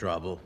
trouble.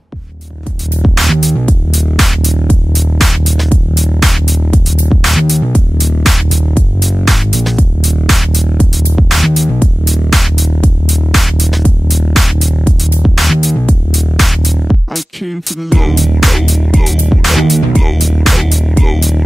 I came for the low. I came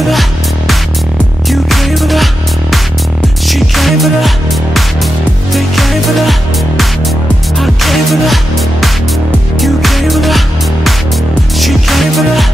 You came for that. She came for that. They came for that. I came for that. You came for that. She came for that.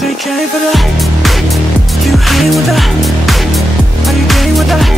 They came for that. You hang with that. Are you game with that?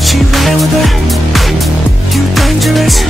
She ran with that. You dangerous.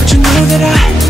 But you know that I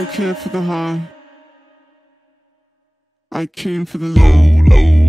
I care for the high. I came for the low, low.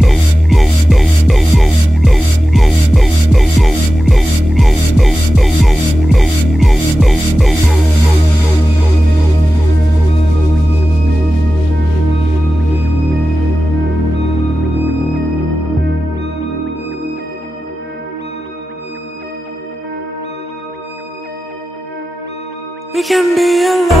We can be alone.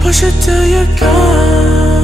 Push it till you're gone.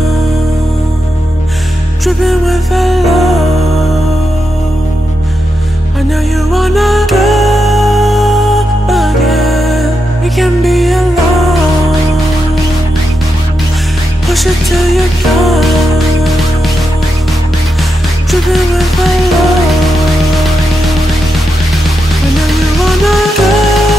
Dripping with love.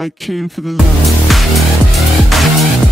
I came for the low.